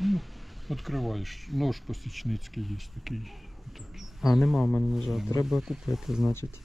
Ну, відкриваєш. Нож посічницький є такий. Так. А, нема в мене ножа. Нема. Треба купити, значить.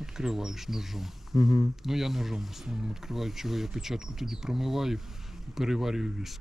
Відкриваєш ножом. Угу. Ну я ножом в основному відкриваю, чого я печатку тоді промиваю і переварюю віск.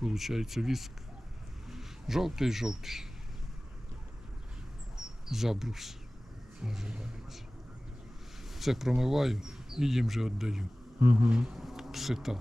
Получається віск жовтий жовтий. Забрус називається. Це промиваю і їм же віддаю. Угу. Псита.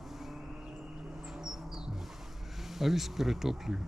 А віск перетоплюю.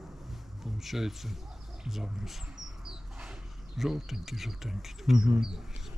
Получається забрус. Жовтенький, жовтенький такий. Гарний віск.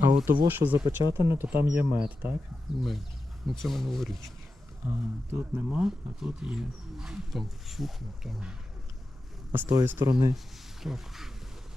А от того, що запечатане, то там є мед, так? Ми. Ну це минулорічний. А, тут нема, а тут є. Там сухо, там А з тої сторони. також.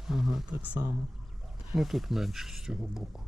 Ага, так само. Ну тут менше з цього боку.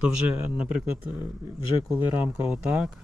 То вже, наприклад, е, вже коли рамка отак,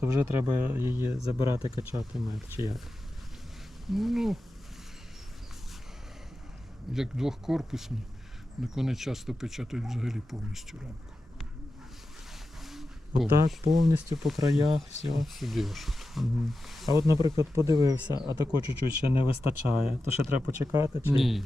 то вже треба її забирати, качати мед, чи як? Ну, як двохкорпусні, так вони часто печатають взагалі повністю рамку. Отак повністю по краях, все. Сюди. Угу. А от, наприклад, подивився, а тако чуть-чуть ще не вистачає, то ще треба почекати чи. Ні.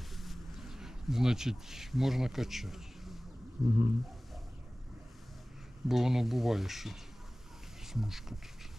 Значить, можна качати. Угу. Бо воно буває, що смужка тут.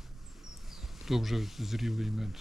То вже зрілий мед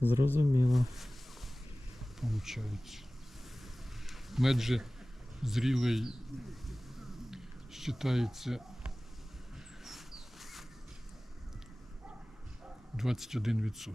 Зрозуміло. виходить. Мед же зрілий вважається 21%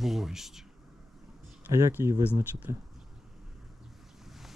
вологість. А як її визначити?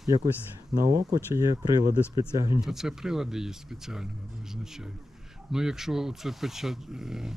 Якось на око чи є прилади спеціальні? Та це прилади є спеціально визначають. Ну якщо це печат, е,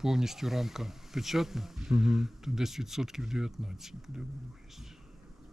повністю рамка печатна, Угу. то десь відсотків 19 буде вологість.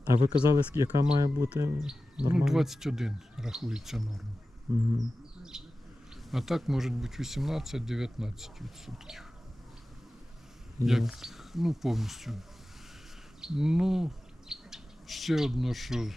А ви казали, яка має бути нормальна? Ну, 21 рахується норма. Угу. А так може бути 18-19 відсотків. Як, ну, повністю. Ну, ще одно, що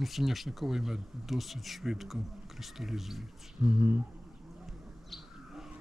ну, соняшниковий мед досить швидко кристалізується. Угу.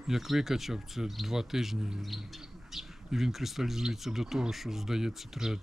Як викачав, це два тижні, і він кристалізується до того, що, здається, треба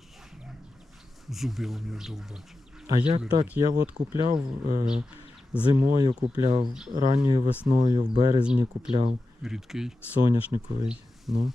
зубилом його довбати. А як Видно. так? Я от купляв е, зимою, купляв, ранньою весною, в березні купляв Рідкий. соняшниковий. Ну.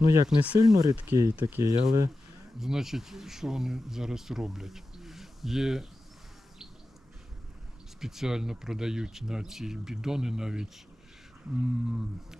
ну як не сильно рідкий такий, але. Значить, що вони зараз роблять? Є спеціально продають на ці бідони навіть,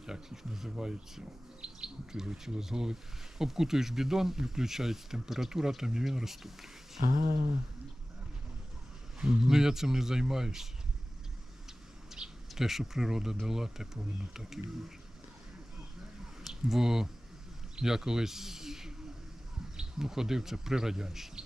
як їх називається, вилетіло з голови. Обкутуєш бідон і включається температура, там і він розтоплює. А. Угу. Ну я цим не займаюся. Те, що природа дала, те повинно так і бути. Бо я колись ну, ходив це при радянщині.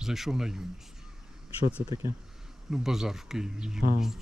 Зайшов на юність. Що це таке? Ну, базар в Києві юність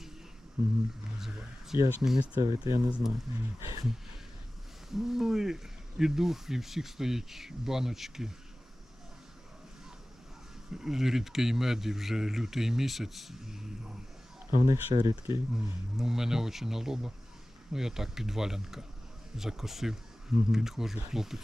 Угу. називається. Я ж не місцевий, то я не знаю. Ну і іду, і всіх стоять баночки. Рідкий мед і вже лютий місяць. І, А в них ще рідкий. ну, в мене очі на лоба. Ну я так під валянка закосив. Угу. Підходжу, хлопець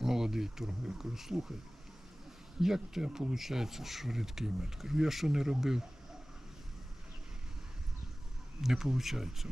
молодий торгує. Кажу, слухай, як тебе виходить, що рідкий мед? Кажу, я що не робив? Не виходить,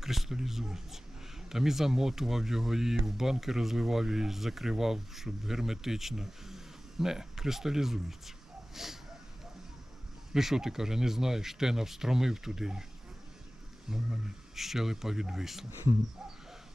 кристалізується. Там і замотував його, і в банки розливав, і закривав, щоб герметично. Не, кристалізується. Ви що ти каже, не знаєш, тена встромив туди. Ну, в мене щелепа відвисла.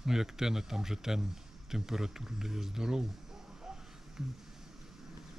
Ну, як тене, там же тен температуру дає здорову,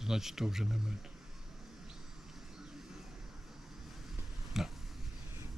значить то вже не мед.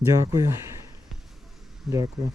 Дякую. Дякую.